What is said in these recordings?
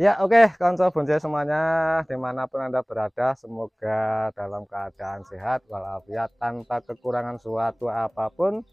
Ya oke okay, konco bonsai semuanya di mana pun anda berada semoga dalam keadaan sehat walafiat tanpa kekurangan suatu apa pun.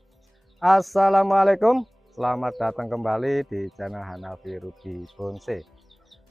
Assalamualaikum selamat datang kembali di channel Hanafi Ruby Bonsai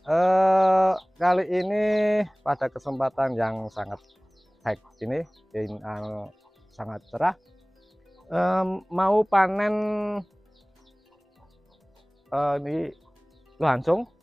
eh, kali ini pada kesempatan yang sangat baik ini in, uh, sangat cerah. Um, mau panen uh, ini langsung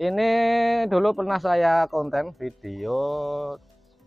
ini dulu pernah saya konten video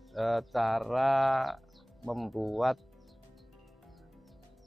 e, cara membuat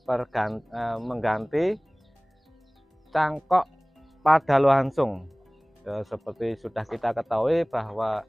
perganti, e, mengganti cangkok pada lohansung e, seperti sudah kita ketahui bahwa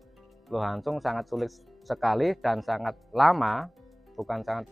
lohansung sangat sulit sekali dan sangat lama bukan sangat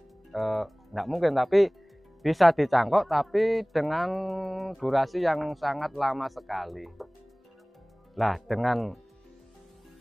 tidak mungkin tapi bisa dicangkok tapi dengan durasi yang sangat lama sekali Nah, dengan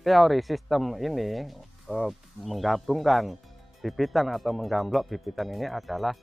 teori sistem ini eh, menggabungkan bibitan atau menggamblok bibitan ini adalah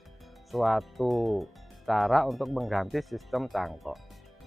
suatu cara untuk mengganti sistem cangkok.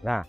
Nah,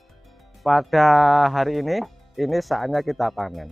pada hari ini ini saatnya kita panen.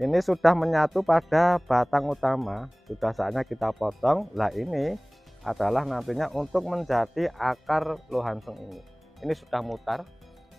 Ini sudah menyatu pada batang utama, sudah saatnya kita potong. Lah ini adalah nantinya untuk menjadi akar lohansung ini. Ini sudah mutar,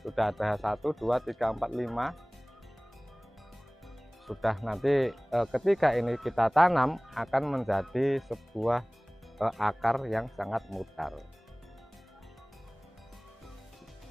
sudah ada satu dua tiga empat lima. Sudah nanti e, ketika ini kita tanam akan menjadi sebuah e, akar yang sangat mutar.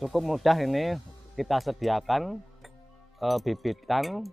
Cukup mudah ini kita sediakan e, bibitan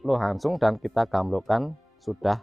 lohansung dan kita gamblokkan sudah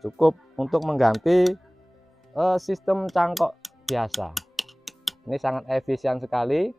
cukup untuk mengganti e, sistem cangkok biasa ini sangat efisien sekali.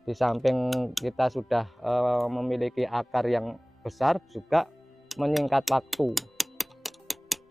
Di samping kita sudah e, memiliki akar yang besar juga menyingkat waktu.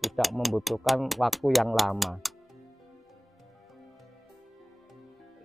Tidak membutuhkan waktu yang lama.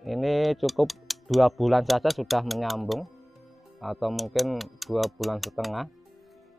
Ini cukup dua bulan saja sudah menyambung atau mungkin dua bulan setengah.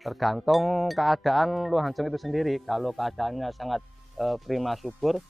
Tergantung keadaan luhansung itu sendiri. Kalau keadaannya sangat e, prima subur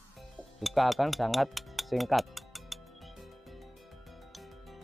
juga akan sangat singkat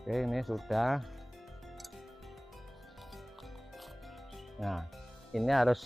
Oke ini sudah. Nah ini harus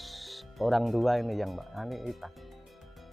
orang dua ini yang mbak. Nah, ini kita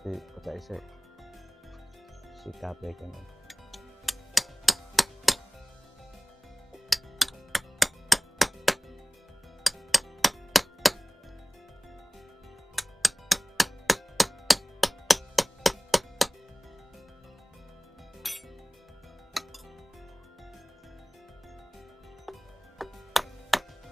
di kota isi sikap ini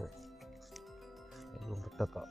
Belum betul kok.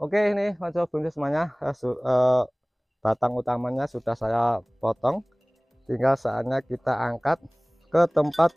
Oke ini macam buncis semuanya. Uh, uh, batang utamanya sudah saya potong. Tinggal saatnya kita angkat ke tempat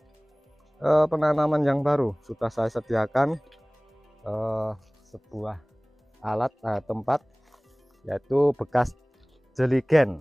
uh, penanaman yang baru. Sudah saya sediakan uh, sebuah alat uh, tempat yaitu bekas jeligen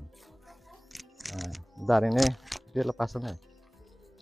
nah, bentar ini dilepasin ya.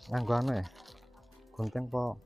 Nganggo ya? Gunting po?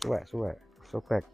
Suwek suwek sobek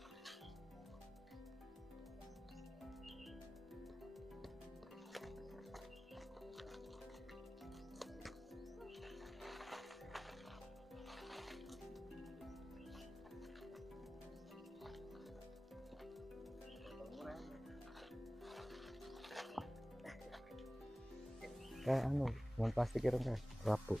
kayak anu mau plastik ireng kayak rapuh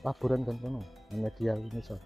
laburan kan kono media ini so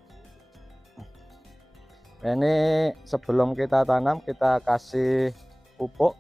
ini sebelum kita tanam kita kasih pupuk.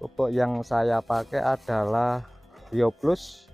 Pupuk yang saya pakai adalah Bioplus.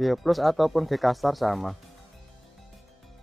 Bioplus ataupun Dekastar sama.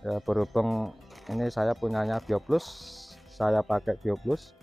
Ya berhubung ini saya punyanya Bioplus saya pakai Bioplus.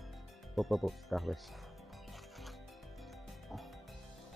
Pupuk sudah wes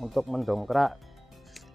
untuk mendongkrak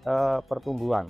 eh, pertumbuhan.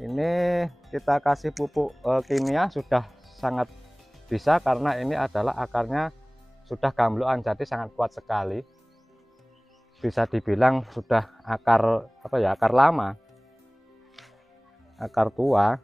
Ini kita kasih pupuk eh, kimia sudah sangat bisa karena ini adalah akarnya sudah gambloan jadi sangat kuat sekali. Bisa dibilang sudah akar apa ya akar lama akar tua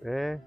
Oke.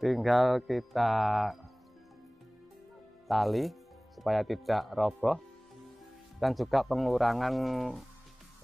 Tinggal kita tali supaya tidak roboh dan juga pengurangan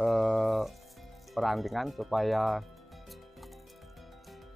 eh, perantingan supaya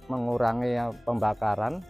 mengurangi pembakaran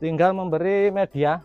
tinggal memberi media.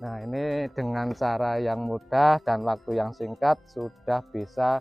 Nah, ini dengan cara yang mudah dan waktu yang singkat sudah bisa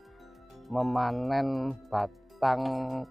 memanen batang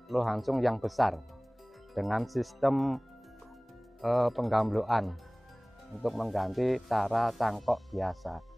lohansung yang besar dengan sistem eh, penggambloan untuk mengganti cara cangkok biasa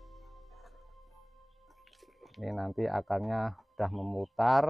ini nanti akarnya sudah memutar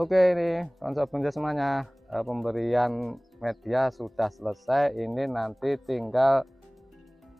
Oke ini konsep punca semuanya. Eh, pemberian media sudah selesai ini nanti tinggal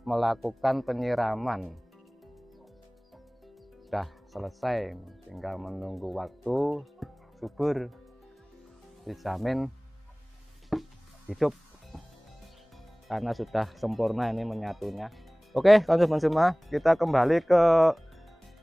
melakukan penyiraman. Sudah selesai tinggal menunggu waktu subur dijamin hidup. Karena sudah sempurna ini menyatunya. Oke konsumen semua. Kita kembali ke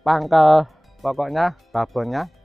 pangkal pokoknya babonnya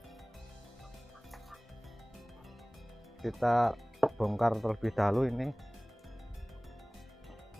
kita bongkar terlebih dahulu ini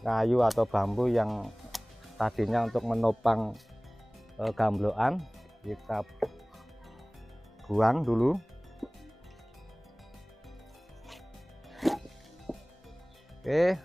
kayu atau bambu yang tadinya untuk menopang e, gambloan kita buang dulu. Oke.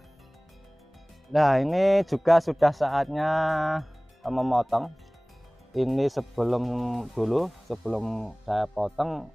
Nah ini juga sudah saatnya memotong. Ini sebelum dulu sebelum saya potong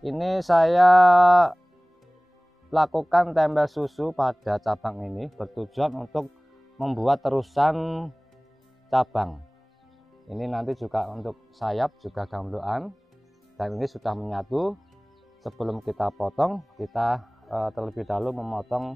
ini saya lakukan tempel susu pada cabang ini bertujuan untuk membuat terusan cabang. Ini nanti juga untuk sayap juga gambloan dan ini sudah menyatu. Sebelum kita potong kita uh, terlebih dahulu memotong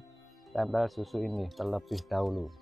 tempel susu ini terlebih dahulu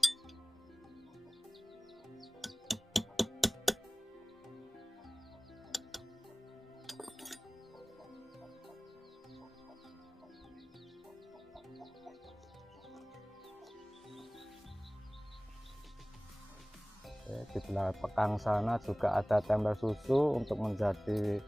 di belakang sana juga ada tempel susu untuk menjadi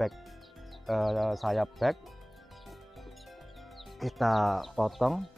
back eh, sayap back kita potong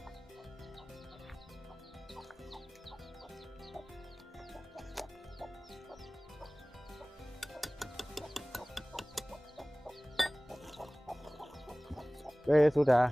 Oke, sudah.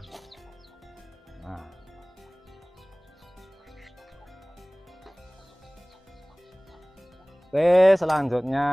Oke, selanjutnya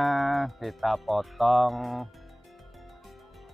kita potong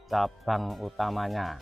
cabang utamanya.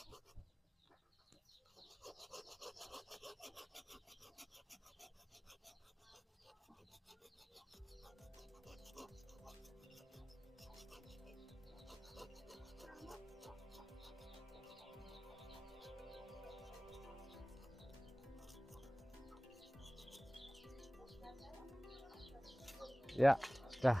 Ya, sudah.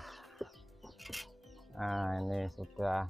Nah, ini sudah.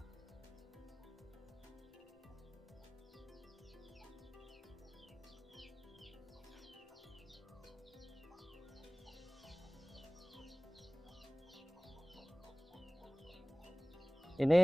Ini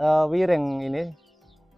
uh, wiring ini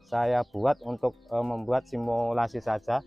saya buat untuk uh, membuat simulasi saja.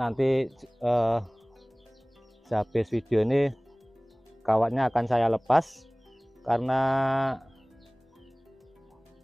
Nanti uh, habis video ini kawatnya akan saya lepas karena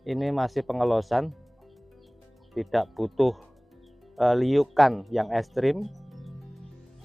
ini masih pengelosan tidak butuh uh, liukan yang ekstrim.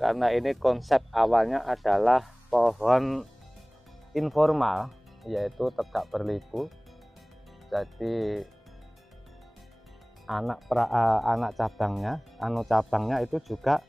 Karena ini konsep awalnya adalah pohon informal yaitu tegak berliku. Jadi anak pra, uh, anak cabangnya anu cabangnya itu juga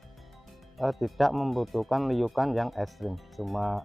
uh, tidak membutuhkan liukan yang ekstrim. Cuma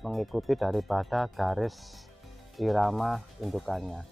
mengikuti daripada garis irama indukannya.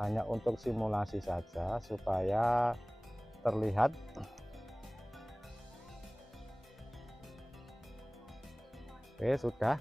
Hanya untuk simulasi saja supaya terlihat. Oke sudah.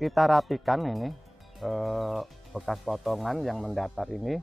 Kita rapikan ini eh, bekas potongan yang mendatar ini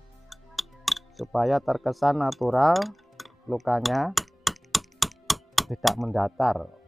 supaya terkesan natural lukanya tidak mendatar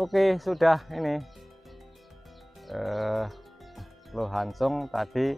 Oke sudah ini. Eh, lohansung tadi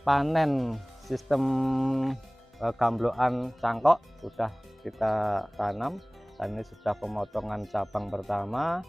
panen sistem eh, gambloan cangkok sudah kita tanam dan ini sudah pemotongan cabang pertama.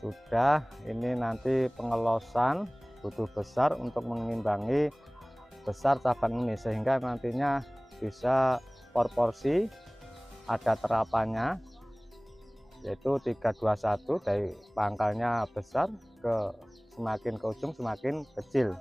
Sudah ini nanti pengelosan butuh besar untuk mengimbangi besar cabang ini sehingga nantinya bisa proporsi ada terapannya yaitu 321 dari pangkalnya besar ke semakin ke ujung semakin kecil.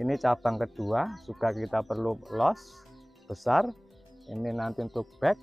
Ini cabang kedua juga kita perlu los besar. Ini nanti untuk back.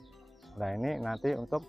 Nah ini nanti untuk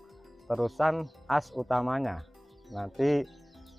terusan as utamanya. Nanti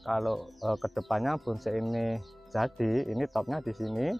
kalau e, ke depannya bonsai ini jadi ini topnya di sini.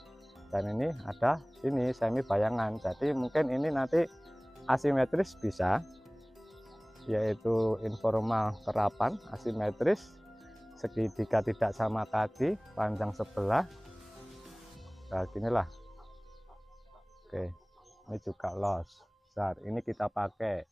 Dan ini ada sini semi bayangan. Jadi mungkin ini nanti asimetris bisa yaitu informal terapan asimetris segitiga tidak sama kaki panjang sebelah. Nah ginilah. Oke ini juga los. Besar. Ini kita pakai.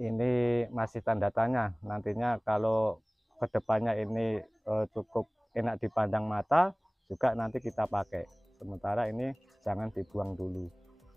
Ini masih tanda tanya. Nantinya kalau ke depannya ini eh, cukup enak dipandang mata juga nanti kita pakai. Sementara ini jangan dibuang dulu.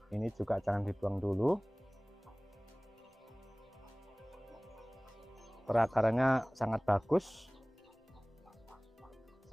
Ini juga jangan dibuang dulu perakarannya sangat bagus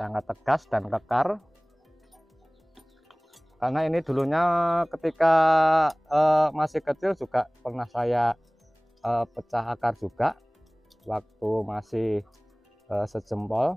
sangat tegas dan kekar. Karena ini dulunya ketika uh, masih kecil juga pernah saya uh, pecah akar juga waktu masih uh, sejempol.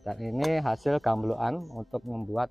Dan ini hasil gambluan untuk membuat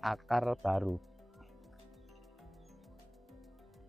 akar baru.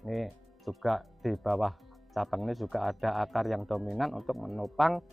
Ini juga di bawah cabang ini juga ada akar yang dominan untuk menopang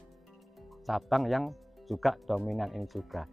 cabang yang juga dominan ini juga.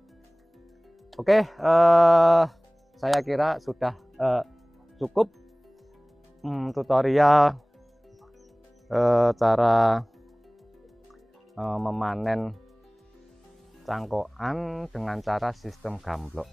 Oke eh, saya kira sudah eh, cukup hmm, tutorial eh, cara eh, memanen cangkokan dengan cara sistem gamblok.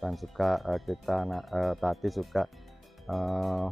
Dan juga eh, kita eh, tadi juga eh,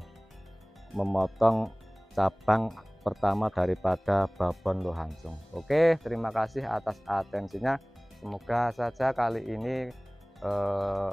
memotong cabang pertama daripada babon lohansung oke terima kasih atas atensinya. Semoga saja kali ini eh,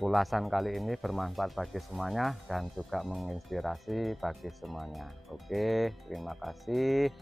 ulasan kali ini bermanfaat bagi semuanya dan juga menginspirasi bagi semuanya. Oke terima kasih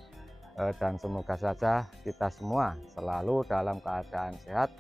eh, dan semoga saja kita semua selalu dalam keadaan sehat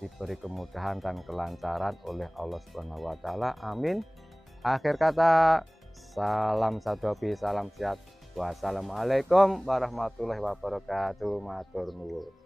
diberi kemudahan dan kelancaran oleh Allah Subhanahu wa taala. Amin. Akhir kata Salam satu salam sehat. Wassalamualaikum warahmatullahi wabarakatuh. Matur nuwun.